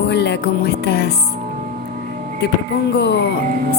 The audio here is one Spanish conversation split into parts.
Hola, ¿cómo estás? Te propongo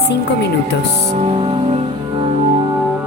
cinco minutos.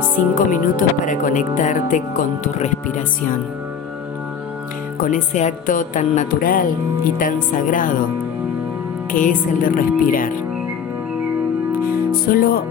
Cinco minutos para conectarte con tu respiración. Con ese acto tan natural y tan sagrado que es el de respirar. Solo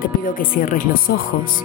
te pido que cierres los ojos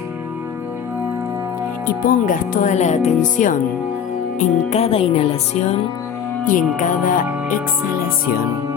y pongas toda la atención en cada inhalación y en cada exhalación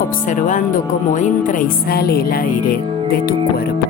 observando cómo entra y sale el aire de tu cuerpo.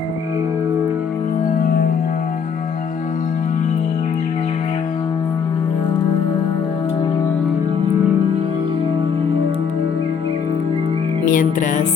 Mientras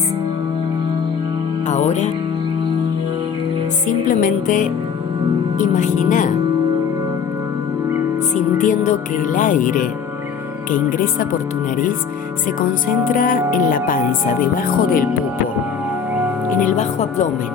ahora simplemente imagina sintiendo que el aire que ingresa por tu nariz se concentra en la panza, debajo del pupo, en el bajo abdomen.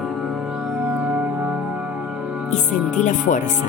Y sentí la fuerza.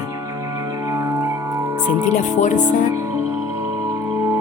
Sentí la fuerza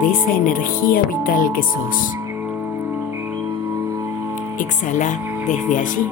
de esa energía vital que sos. Exhala desde allí,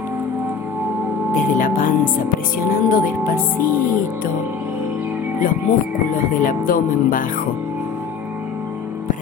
desde la panza, presionando despacito los músculos del abdomen bajo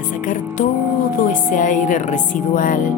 sacar todo ese aire residual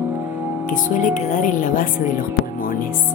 que suele quedar en la base de los pulmones.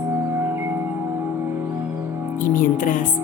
Y mientras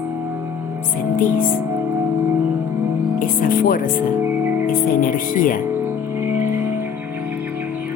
sentís esa fuerza, esa energía,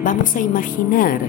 vamos a imaginar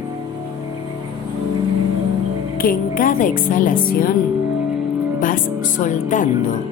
que en cada exhalación vas soltando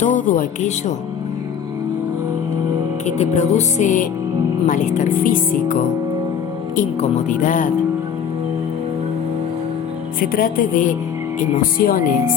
todo aquello que te produce malestar físico, incomodidad. Se trate de emociones,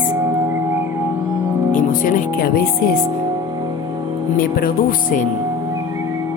emociones que a veces me producen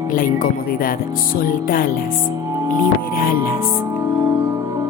la incomodidad. Soltalas, liberalas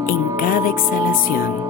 en cada exhalación.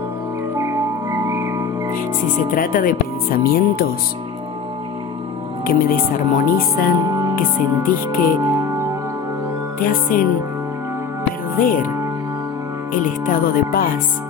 Si se trata de pensamientos que me desarmonizan, que sentís que te hacen perder el estado de paz,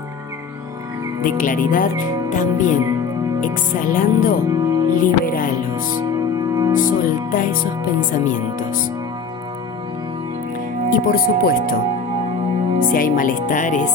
de claridad, también exhalando, liberalos, solta esos pensamientos. Y por supuesto, si hay malestares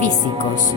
físicos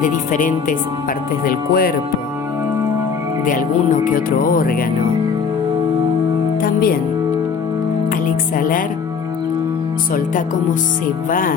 de diferentes partes del cuerpo, de alguno que otro órgano. También, al exhalar, solta cómo se va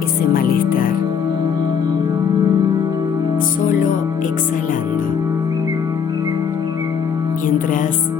ese malestar. Solo exhalando. Mientras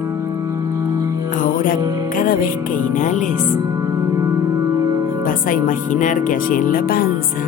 ahora cada vez que inhales, vas a imaginar que allí en la panza,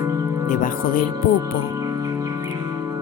debajo del pupo,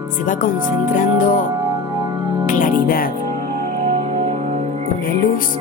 se va concentrando una luz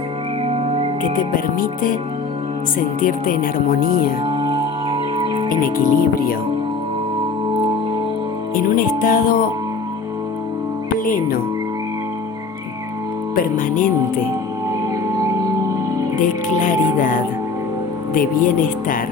que te permite sentirte en armonía, en equilibrio, en un estado pleno, permanente, de claridad, de bienestar,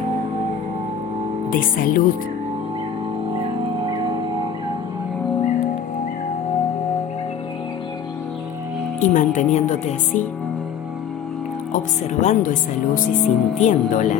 de salud y manteniéndote así, observando esa luz y sintiéndola,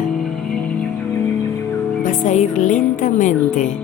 vas a ir lentamente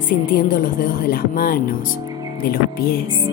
sintiendo los dedos de las manos, de los pies,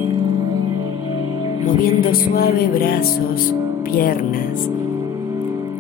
moviendo suave brazos, piernas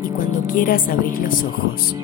y cuando quieras abrir los ojos,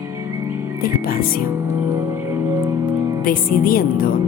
despacio, decidiendo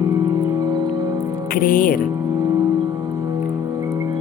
creer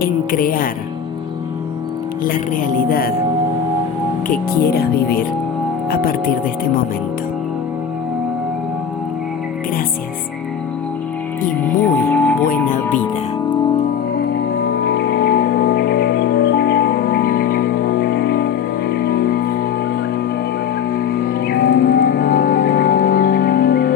en crear la realidad que quieras vivir a partir de este momento. Gracias y muy buena vida.